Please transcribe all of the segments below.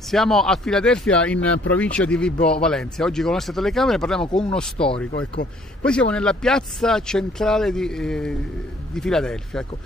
Siamo a Filadelfia in provincia di Vibo Valencia. Oggi con le nostre telecamere parliamo con uno storico. Ecco. Poi siamo nella piazza centrale di, eh, di Filadelfia. Ecco.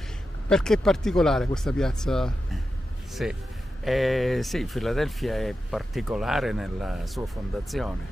Perché è particolare questa piazza? Sì. Eh, sì, Filadelfia è particolare nella sua fondazione.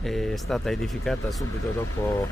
È stata edificata subito dopo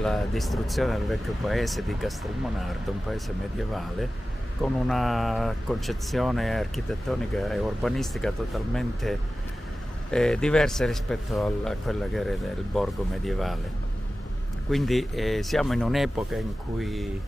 la distruzione del vecchio paese di Castelmonardo, un paese medievale, con una concezione architettonica e urbanistica totalmente eh, diversa rispetto a quella che era il borgo medievale. Quindi eh, siamo in un'epoca in cui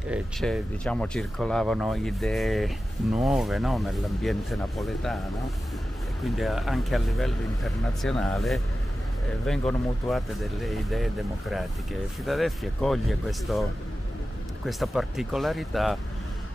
eh, diciamo, circolavano idee nuove no? nell'ambiente napoletano e quindi anche a livello internazionale eh, vengono mutuate delle idee democratiche. Filadelfia coglie questo, questa particolarità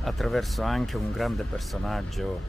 attraverso anche un grande personaggio,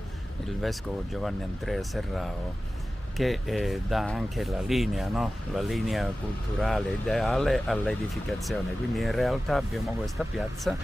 il vescovo Giovanni Andrea Serrao, che eh, dà anche la linea, no? la linea culturale ideale all'edificazione. Quindi in realtà abbiamo questa piazza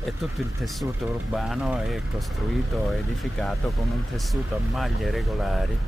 e tutto il tessuto urbano è costruito, edificato con un tessuto a maglie regolari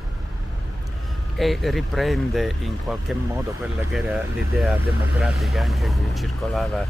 e riprende in qualche modo quella che era l'idea democratica anche che circolava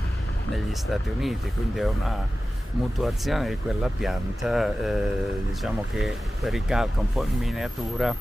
negli Stati Uniti, quindi è una mutuazione di quella pianta eh, diciamo che ricalca un po' in miniatura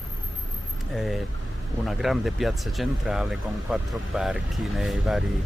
eh, una grande piazza centrale con quattro parchi nei, vari,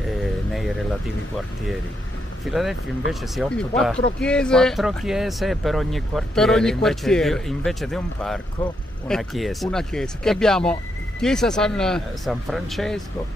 eh, nei relativi quartieri. Filadelfia invece si occupa quattro chiese, quattro chiese per ogni quartiere, per ogni invece, quartiere. Di, invece, Di, un parco una ecco, chiesa. Una chiesa. Che abbiamo chiesa San... Eh, San Francesco,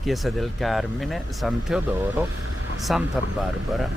chiesa del Carmine, San Teodoro, Santa Barbara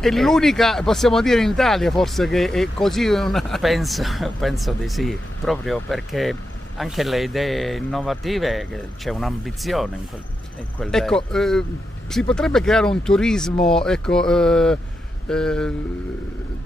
è l'unica, possiamo dire, in Italia forse che è così una... Penso, penso di sì, proprio perché anche le idee innovative c'è un'ambizione in quel, in quel Ecco, eh, si potrebbe creare un turismo ecco, eh, eh,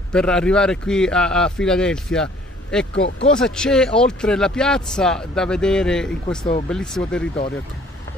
per arrivare qui a, a Filadelfia. Ecco, cosa c'è oltre la piazza da vedere in questo bellissimo territorio?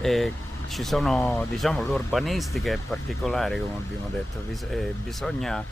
Eh, ci sono, diciamo, l'urbanistica è particolare, come abbiamo detto, eh, bisogna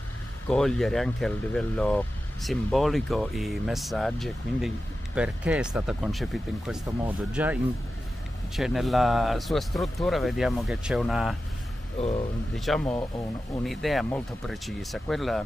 cogliere anche a livello simbolico i messaggi quindi perché è stata concepita in questo modo. Già in, cioè nella sua struttura vediamo che c'è una, uh, diciamo un, un'idea molto precisa, quella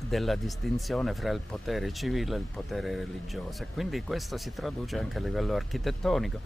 della distinzione fra il potere civile e il potere religioso. E quindi questo si traduce anche a livello architettonico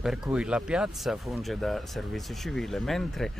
per cui la piazza funge da servizio civile, mentre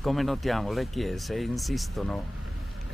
come notiamo le chiese insistono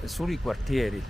sui quartieri,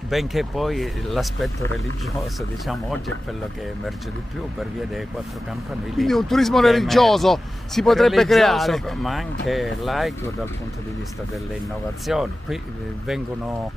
benché poi l'aspetto religioso diciamo oggi è quello che emerge di più per via dei quattro campanili. Quindi un turismo religioso si potrebbe creare. Ma anche laico dal punto di vista delle innovazioni. Qui eh, vengono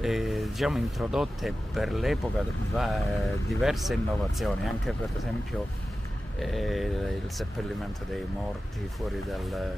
eh, diciamo, introdotte per l'epoca eh, diverse innovazioni, anche per esempio il seppellimento dei morti fuori dal,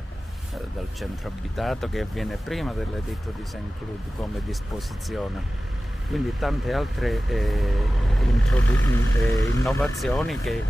dal, centro abitato che avviene prima dell'editto di St. Cloud come disposizione. Quindi tante altre eh, eh, innovazioni che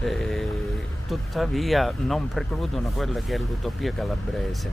eh, tuttavia non precludono quella che è l'utopia calabrese,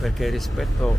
perché rispetto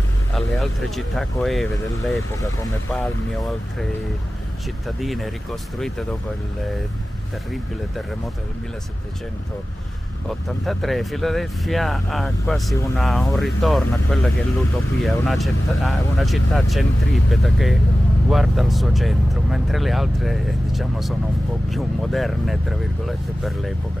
alle altre città coeve dell'epoca come Palmi o altre cittadine ricostruite dopo il terribile terremoto del 1783, Filadelfia ha quasi una, un ritorno a quella che è l'utopia, una città, una città centripeta che guarda al suo centro, mentre le altre diciamo, sono un po' più moderne tra virgolette per l'epoca.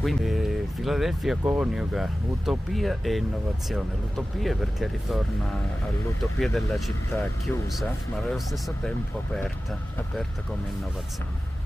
Quindi Filadelfia coniuga utopia e innovazione. L'utopia perché ritorna all'utopia della città chiusa, ma allo stesso tempo aperta, aperta come innovazione.